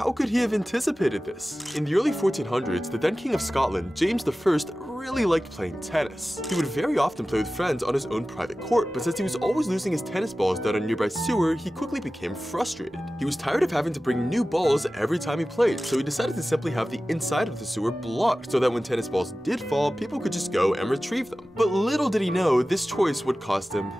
how could he have anticipated this? In the early 1400s, the then King of Scotland, James I, really liked playing tennis. He would very often play with friends on his own private court, but since he was always losing his tennis balls down a nearby sewer, he quickly became frustrated. He was tired of having to bring new balls every time he played, so he decided to simply have the inside of the sewer blocked so that when tennis balls did fall, people could just go and retrieve them. But little did he know, this choice would cost him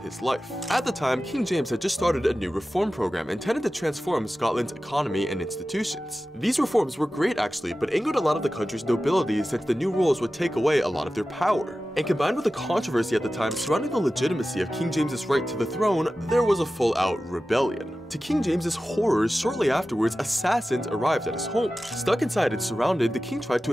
his life. At the time, King James had just started a new reform program intended to transform Scotland's economy and institutions. These reforms were great actually, but angered a lot of the country's nobility since the new rules would take away a lot of their power. And combined with the controversy at the time surrounding the legitimacy of King James's right to the throne, there was a full-out rebellion. To King James's horrors, shortly afterwards, assassins arrived at his home. Stuck inside and surrounded, the king tried to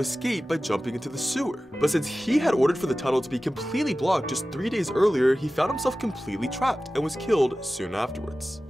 escape by jumping into the sewer. But since he had ordered for the tunnel to be completely blocked just three days earlier, he found himself completely trapped and was killed soon afterwards.